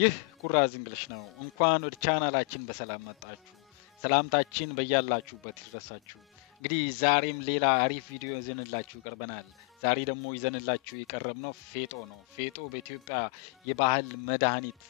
ይህ ኩራዝ English ነው። እንኳን ወደ ቻናላችን በሰላም መጣችሁ። ሰላምታችን በያላችሁበት ይድረሳችሁ። እንግዲህ ዛሬም ሌላ አሪፍ ቪዲዮ ይዘንላችሁ ቀርበናል። ዛሬ ደግሞ ይዘንላችሁ የቀረብነው ፌጦ ነው። ፌጦ በኢትዮጵያ የባህል መድኃኒት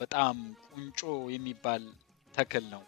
በጣም ቁንጮ የሚባል ተክል ነው።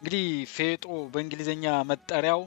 እንግዲህ ፌጦ በእንግሊዝኛ መጠሪያው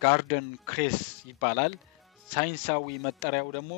garden cress ይባላል። ሳይንሳዊ መጠሪያው ደግሞ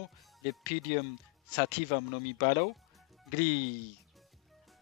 ሌፒዲየም ሳቲቨም ነው የሚባለው። እንግዲህ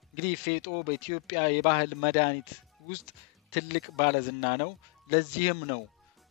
እንግዲህ ፌጦ በኢትዮጵያ የባህል መድኃኒት ውስጥ ትልቅ ባለዝና ነው። ለዚህም ነው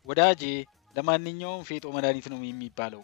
ወዳጄ ለማንኛውም ፌጦ መድኃኒት ነው የሚባለው።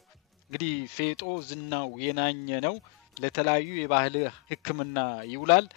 እንግዲህ ፌጦ ዝናው የናኘ ነው። ለተለያዩ የባህል ሕክምና ይውላል።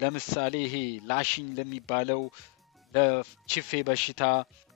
ለምሳሌ ይሄ ላሽኝ ለሚባለው ለችፌ በሽታ፣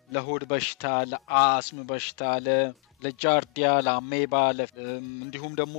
ለሆድ በሽታ፣ ለአስም በሽታ፣ ለጃርዲያ፣ ለአሜባ እንዲሁም ደግሞ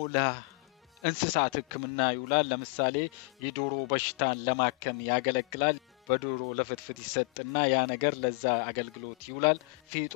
ለእንስሳት ሕክምና ይውላል። ለምሳሌ የዶሮ በሽታን ለማከም ያገለግላል። በዶሮ ለፍትፍት ይሰጥና ያ ነገር ለዛ አገልግሎት ይውላል። ፌጦ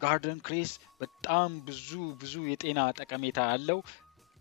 ጋርደን ክሬስ በጣም ብዙ ብዙ የጤና ጠቀሜታ አለው።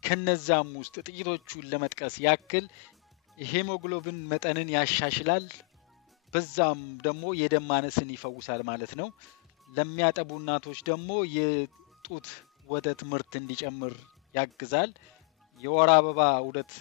ከነዛም ውስጥ ጥቂቶቹን ለመጥቀስ ያክል ሄሞግሎብን መጠንን ያሻሽላል። በዛም ደግሞ የደም ማነስን ይፈውሳል ማለት ነው። ለሚያጠቡ እናቶች ደግሞ የጡት ወተት ምርት እንዲጨምር ያግዛል። የወር አበባ ዑደት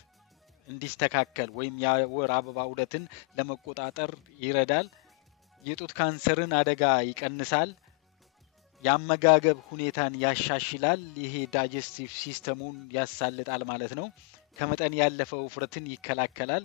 እንዲስተካከል ወይም የወር አበባ ዑደትን ለመቆጣጠር ይረዳል። የጡት ካንሰርን አደጋ ይቀንሳል። የአመጋገብ ሁኔታን ያሻሽላል። ይሄ digestive system ኡን ያሳልጣል ማለት ነው። ከመጠን ያለፈ ውፍረትን ይከላከላል።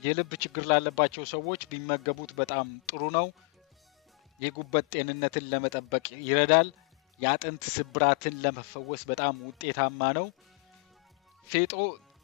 የልብ ችግር ላለባቸው ሰዎች ቢመገቡት በጣም ጥሩ ነው። የጉበት ጤንነትን ለመጠበቅ ይረዳል። የአጥንት ስብራትን ለመፈወስ በጣም ውጤታማ ነው። ፌጦ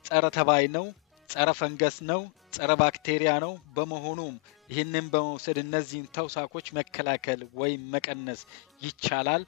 ጸረ ተባይ ነው። ጸረ ፈንገስ ነው። ጸረ ባክቴሪያ ነው። በመሆኑም ይህንን በመውሰድ እነዚህን ተውሳኮች መከላከል ወይም መቀነስ ይቻላል።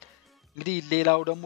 እንግዲህ ሌላው ደግሞ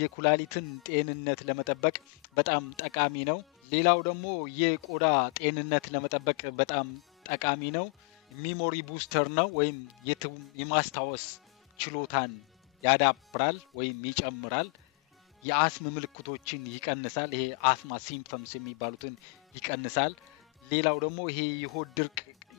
የኩላሊትን ጤንነት ለመጠበቅ በጣም ጠቃሚ ነው። ሌላው ደግሞ የቆዳ ጤንነት ለመጠበቅ በጣም ጠቃሚ ነው። memory booster ነው ወይም የማስታወስ ችሎታን ያዳብራል ወይም ይጨምራል። የአስም ምልክቶችን ይቀንሳል። ይሄ asthma symptoms የሚባሉትን ይቀንሳል። ሌላው ደግሞ ይሄ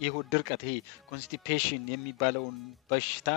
የሆድ ድርቀት ይሄ constipation የሚባለውን በሽታ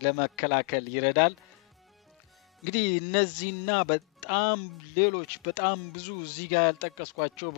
ለመከላከል ይረዳል። እንግዲህ እነዚህና በጣም ሌሎች በጣም ብዙ እዚህ ጋር ያልጠቀስኳቸው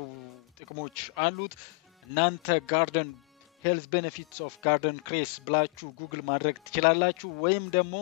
ጥቅሞች አሉት። እናንተ garden health benefits of garden cress ብላችሁ ጉግል ማድረግ ትችላላችሁ። ወይም ደግሞ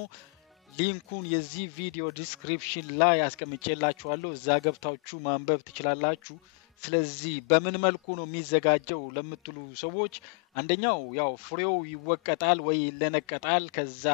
link ኡን የዚህ ቪዲዮ description ላይ አስቀምጬላችኋለሁ። እዛ ገብታችሁ ማንበብ ትችላላችሁ። ስለዚህ በምን መልኩ ነው የሚዘጋጀው ለምትሉ ሰዎች አንደኛው ያው ፍሬው ይወቀጣል ወይ ይለነቀጣል። ከዛ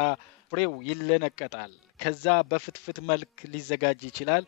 ፍሬው ይለነቀጣል። ከዛ በፍትፍት መልክ ሊዘጋጅ ይችላል።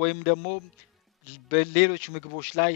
ወይም ደግሞ በሌሎች ምግቦች ላይ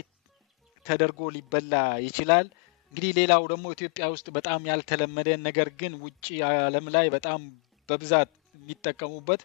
ተደርጎ ሊበላ ይችላል። እንግዲህ ሌላው ደግሞ ኢትዮጵያ ውስጥ በጣም ያልተለመደ ነገር ግን ውጭ ዓለም ላይ በጣም በብዛት የሚጠቀሙበት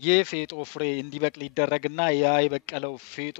የፌጦ ፍሬ እንዲበቅል ይደረግና ያ የበቀለው ፌጦ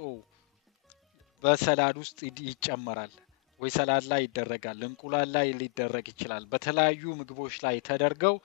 በሰላድ ውስጥ ይጨመራል ወይ ሰላድ ላይ ይደረጋል፣ እንቁላል ላይ ሊደረግ ይችላል። በተለያዩ ምግቦች ላይ ተደርገው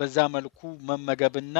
በዛ መልኩ መመገብና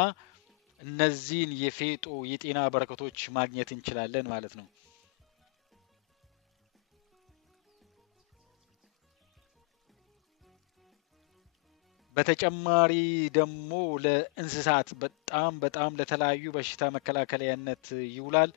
እነዚህን የፌጦ የጤና በረከቶች ማግኘት እንችላለን ማለት ነው። በተጨማሪ ደግሞ ለእንስሳት በጣም በጣም ለተለያዩ በሽታ መከላከያነት ይውላል።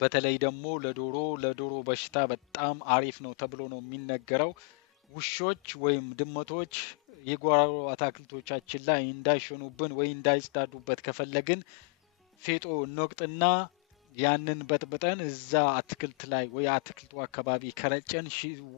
በተለይ ደግሞ ለዶሮ ለዶሮ በሽታ በጣም አሪፍ ነው ተብሎ ነው የሚነገረው። ውሾች ወይም ድመቶች የጓሮ አትክልቶቻችን ላይ እንዳይሸኑብን ወይ እንዳይጽዳዱበት ከፈለግን ፌጦ እንወቅጥና ያንን በጥብጠን እዛ አትክልት ላይ ወይ አትክልቱ አካባቢ ከረጨን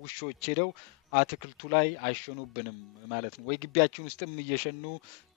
ውሾች ሄደው አትክልቱ ላይ አይሸኑብንም ማለት ነው። ወይ ግቢያችን ውስጥም እየሸኑ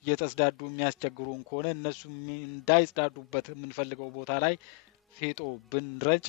እየተጽዳዱ የሚያስቸግሩን ከሆነ እነሱ እንዳይጽዳዱበት የምንፈልገው ቦታ ላይ ፌጦ ብንረጭ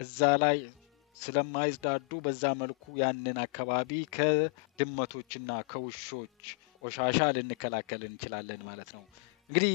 እዛ ላይ ስለማይጽዳዱ በዛ መልኩ ያንን አካባቢ ከድመቶችና ከውሾች ቆሻሻ ልንከላከል እንችላለን ማለት ነው። እንግዲህ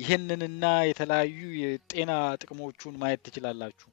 ይህንንና የተለያዩ የጤና ጥቅሞቹን ማየት ትችላላችሁ።